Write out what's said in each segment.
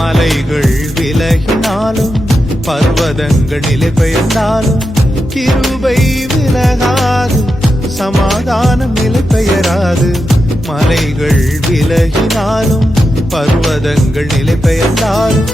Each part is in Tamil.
மலைகள் விலகினாலும் பர்வதங்கள் நிலை பெயர்ந்தாலும் கிருபை விலகாது சமாதானம் நிலை பெயராது. மலைகள் விலகினாலும் பர்வதங்கள் நிலை பெயர்ந்தாலும்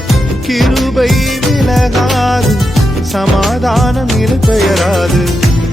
கிருபை விலகாது சமாதானம் நிலை பெயராது.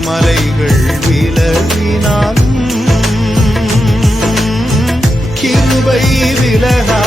மலைகள் விலகினாலும் கிருபை விலகாது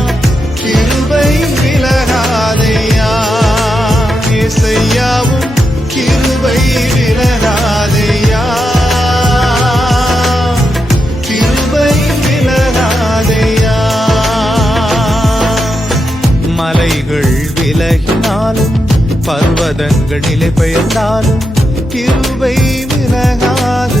விலகினாலும் பர்வதங்கள் நிலை பெயர்ந்தாலும் கிருவை விலகாது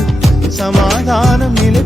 சமாதானம் நிலை